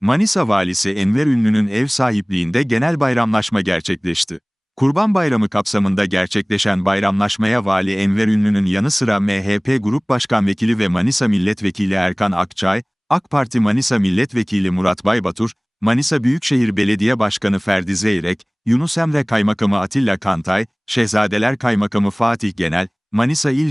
Manisa Valisi Enver Ünlü'nün ev sahipliğinde genel bayramlaşma gerçekleşti. Kurban Bayramı kapsamında gerçekleşen bayramlaşmaya Vali Enver Ünlü'nün yanı sıra MHP Grup Başkan Vekili ve Manisa Milletvekili Erkan Akçay, AK Parti Manisa Milletvekili Murat Baybatur, Manisa Büyükşehir Belediye Başkanı Ferdi Zeyrek, Yunus Emre Kaymakamı Atilla Kantay, Şehzadeler Kaymakamı Fatih Genel, Manisa İl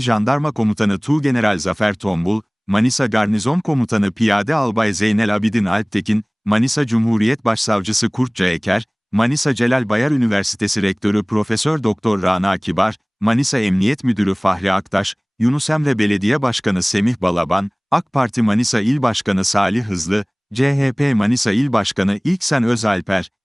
Jandarma Komutanı Tuğgeneral Zafer Tombul, Manisa Garnizon Komutanı Piyade Albay Zeynel Abidin Alptekin, Manisa Cumhuriyet Başsavcısı Kurtça Eker, Manisa Celal Bayar Üniversitesi Rektörü Profesör Doktor Rana Kibar, Manisa Emniyet Müdürü Fahri Aktaş, Yunus Emre Belediye Başkanı Semih Balaban, AK Parti Manisa İl Başkanı Salih Hızlı, CHP Manisa İl Başkanı İlksen Özalper,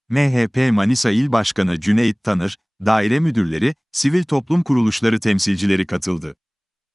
MHP Manisa İl Başkanı Cüneyt Tanır, daire müdürleri, sivil toplum kuruluşları temsilcileri katıldı.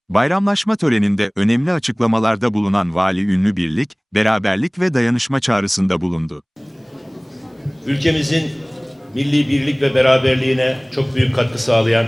Bayramlaşma töreninde önemli açıklamalarda bulunan Vali Ünlü birlik, beraberlik ve dayanışma çağrısında bulundu. ülkemizin milli birlik ve beraberliğine çok büyük katkı sağlayan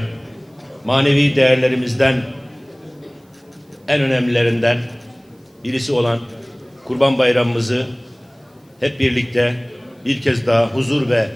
manevi değerlerimizden en önemlilerinden birisi olan Kurban Bayramımızı hep birlikte bir kez daha huzur ve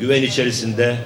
güven içerisinde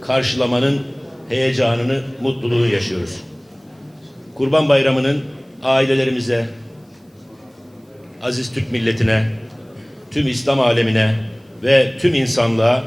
karşılamanın heyecanını, mutluluğu yaşıyoruz. Kurban Bayramı'nın ailelerimize, aziz Türk milletine, tüm İslam alemine ve tüm insanlığa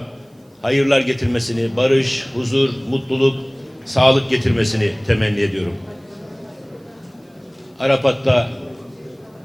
hayırlar getirmesini, barış, huzur, mutluluk, sağlık getirmesini temenni ediyorum. Arafat'ta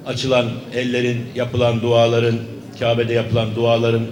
açılan ellerin, yapılan duaların, Kabe'de yapılan duaların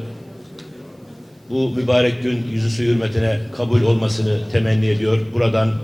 bu mübarek gün yüzü hürmetine kabul olmasını temenni ediyor. Buradan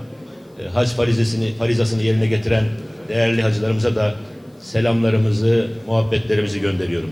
e, hac farizesini, farizasını yerine getiren değerli hacılarımıza da selamlarımızı, muhabbetlerimizi gönderiyorum.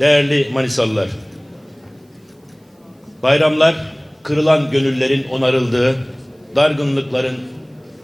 Değerli Manisalılar, bayramlar kırılan gönüllerin onarıldığı, dargınlıkların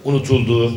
unutulduğu,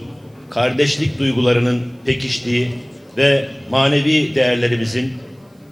kardeşlik duygularının pekiştiği ve manevi değerlerimizin,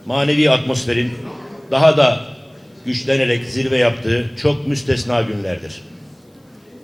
manevi atmosferin daha da güçlenerek zirve yaptığı çok müstesna günlerdir.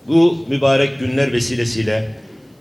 Bu mübarek günler vesilesiyle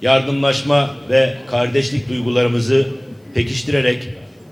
yardımlaşma ve kardeşlik duygularımızı pekiştirerek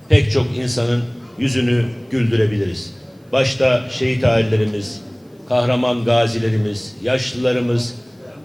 pek çok insanın yüzünü güldürebiliriz. Başta şehit ailelerimiz, kahraman gazilerimiz, yaşlılarımız,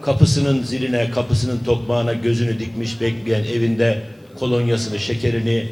kapısının ziline, kapısının tokmağına gözünü dikmiş bekleyen evinde kolonyasını, şekerini,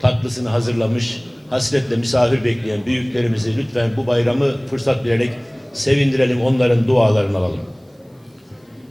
tatlısını hazırlamış, hasretle misafir bekleyen büyüklerimizi lütfen bu bayramı fırsat vererek sevindirelim, onların dualarını alalım.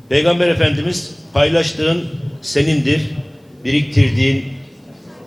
Peygamber Efendimiz paylaştığın senindir, biriktirdiğin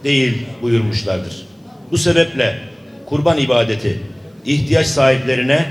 değil buyurmuşlardır. Bu sebeple kurban ibadeti ihtiyaç sahiplerine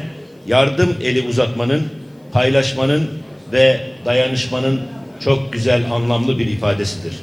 yardım eli uzatmanın, paylaşmanın ve dayanışmanın çok güzel anlamlı bir ifadesidir.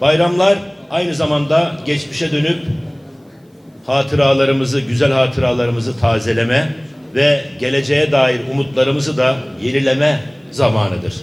Bayramlar aynı zamanda geçmişe dönüp hatıralarımızı, güzel hatıralarımızı tazeleme ve geleceğe dair umutlarımızı da yenileme zamanıdır.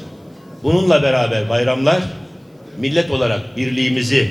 Bununla beraber bayramlar millet olarak birliğimizi,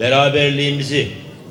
beraberliğimizi,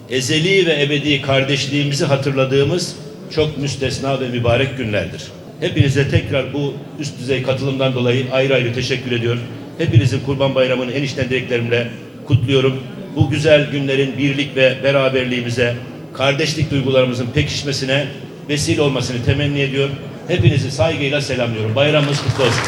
ezeli ve ebedi kardeşliğimizi hatırladığımız çok müstesna ve mübarek günlerdir. Hepinize tekrar bu üst düzey katılımdan dolayı ayrı ayrı teşekkür ediyorum. Hepinizin Kurban Bayramı'nı en içten dileklerimle kutluyorum. Bu güzel günlerin birlik ve beraberliğimize, kardeşlik duygularımızın pekişmesine vesile olmasını temenni ediyorum. Hepinizi saygıyla selamlıyorum. Bayramınız kutlu olsun.